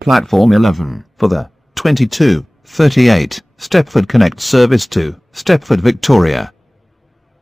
Platform 11 for the 2238 Stepford Connect service to Stepford Victoria.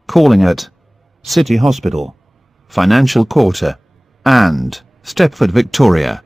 Calling at City Hospital, Financial Quarter, and Stepford Victoria.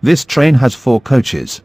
This train has four coaches.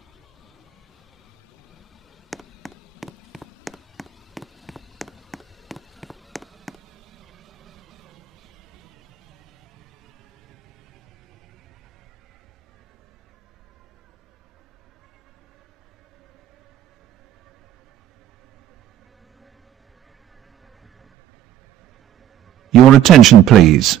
Your attention please.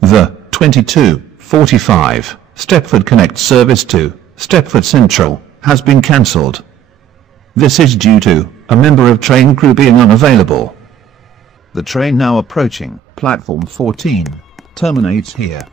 The 2245 Stepford Connect service to Stepford Central has been cancelled. This is due to a member of train crew being unavailable. The train now approaching platform 14 terminates here.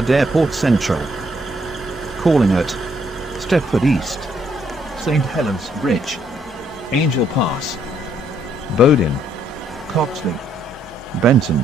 At Airport Central. Calling at Stepford East, St Helens Bridge, Angel Pass, Bowden, Coxley, Benton,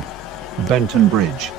Benton Bridge,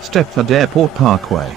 Stepford Airport Parkway,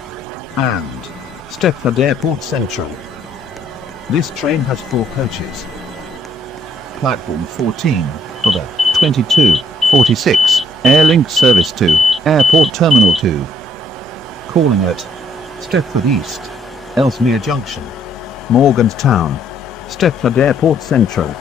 and Stepford Airport Central. This train has four coaches. Platform 14 for the 2246 Airlink service to Airport Terminal 2 calling at Stepford East, Ellesmere Junction, Morganstown, Stepford Airport Central,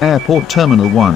Airport Terminal 1,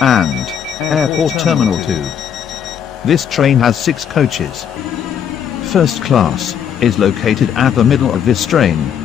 and Airport, Terminal 2. This train has six coaches. First class is located at the middle of this train.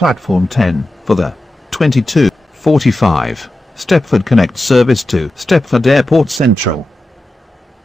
Platform 10 for the 2245 Stepford Connect service to Stepford Airport Central.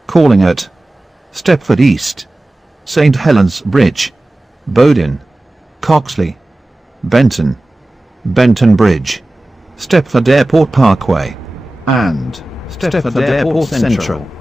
Calling at Stepford East, St Helens Bridge, Bowden, Coxley, Benton, Benton Bridge, Stepford Airport Parkway, and Stepford, Stepford Airport, Airport Central. Central.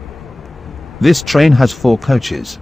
This train has four coaches.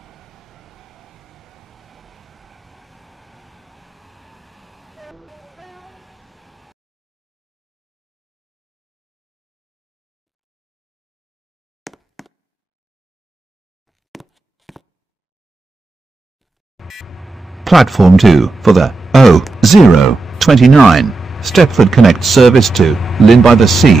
Platform 2 for the O029 Stepford Connect service to Llyn by the Sea.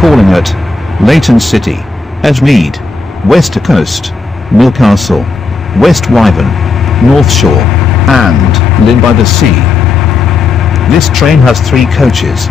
Calling at Leighton City, Edgemead, West Coast, Newcastle, West Wyvern, North Shore, and Llyn by the Sea. This train has three coaches.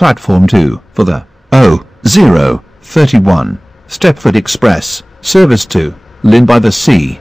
Platform 2 for the O031 Stepford Express service to Llyn by the Sea.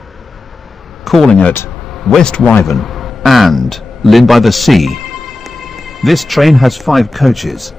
Calling at West Wyvern and Llyn by the Sea. This train has five coaches.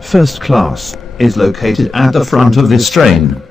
First class is located at the front of this train.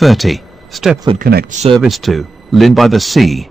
Thirty Stepford Connect service to Llyn by the Sea.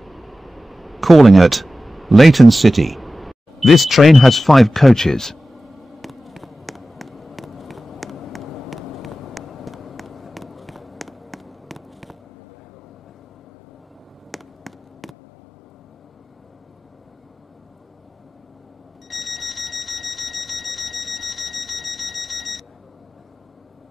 Calling at Leighton City. This train has five coaches.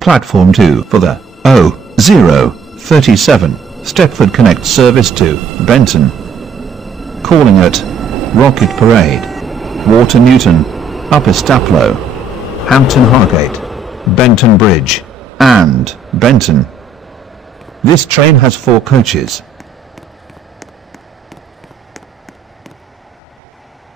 Platform 2 for the O037 Stepford Connect service to Benton. Calling at Rocket Parade, Water Newton, Upper Staplow, Hampton Hargate, Benton Bridge, and Benton. This train has four coaches.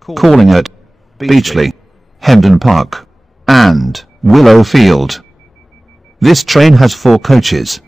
Calling at Beachley, Hemden Park, and Willow Field. This train has four coaches.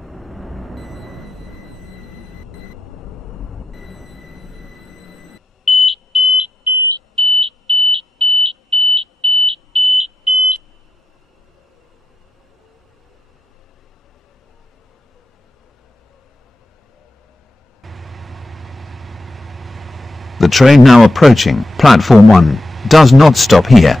The train now approaching platform 1 does not stop here.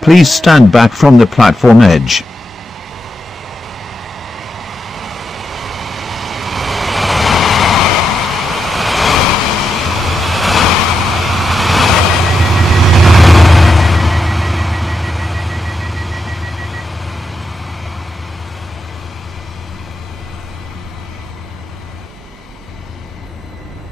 Please stand back from the platform edge.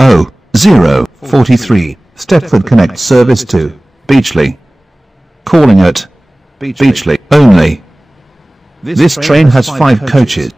O zero forty three Stepford Connect service to Beachley. Calling at Beachley only. This train has five coaches.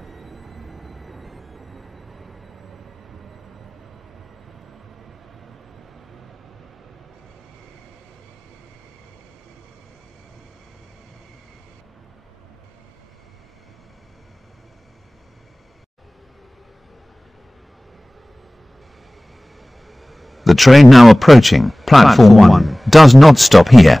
The train now approaching platform 1 does not stop here.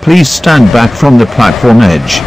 Please stand back from the platform edge.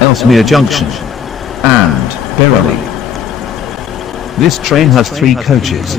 Ellesmere Junction and Berrily. This train has three coaches,